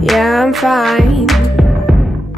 Yeah, I'm fine.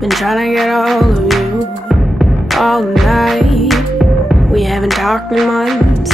Been trying to get a hold of you all night. We haven't talked in months,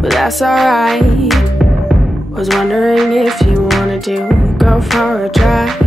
but that's alright. Was wondering if you wanted to go for a drive.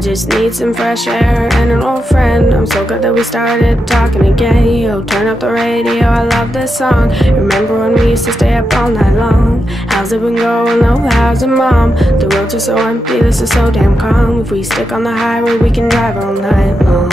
I just need some fresh air and an old friend. I'm so glad that we started talking again. Yo, turn up the radio, I love this song. Remember when we used to stay up all night long? How's it been going? Oh, how's it, mom? The roads are so empty, this is so damn calm. If we stick on the highway, we can drive all night long.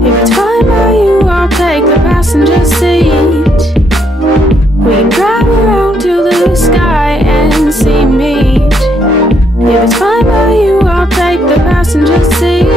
If it's fine by you, I'll take the passenger seat. The passenger seat.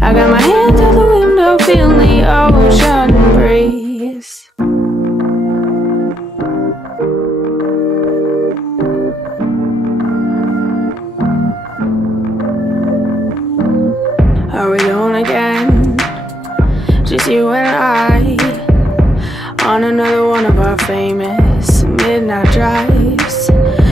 I got my hands out the window, feeling the ocean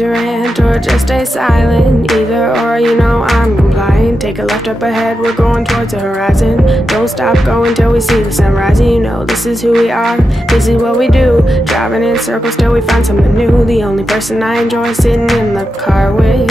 or just stay silent? Either or, you know I'm compliant. Take a left up ahead, we're going towards the horizon. Don't stop going till we see the sun rising. You know this is who we are, this is what we do. Driving in circles till we find something new. The only person I enjoy sitting in the car with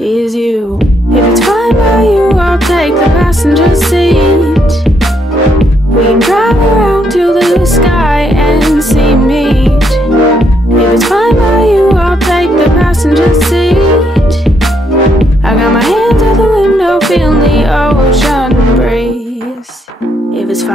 is you. If it's fine by you, I'll take the passenger seat.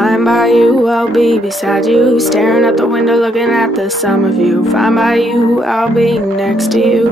Fine by you, I'll be beside you, staring out the window, looking at the summer view. Fine by you, I'll be next to you.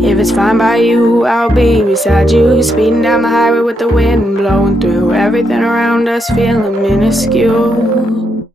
If it's fine by you, I'll be beside you, speeding down the highway with the wind blowing through everything around us, feeling minuscule.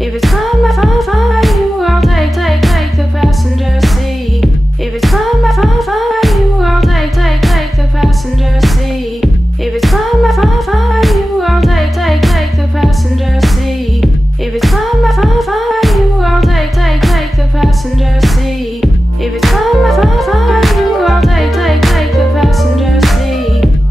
If it's fine by, fine, fine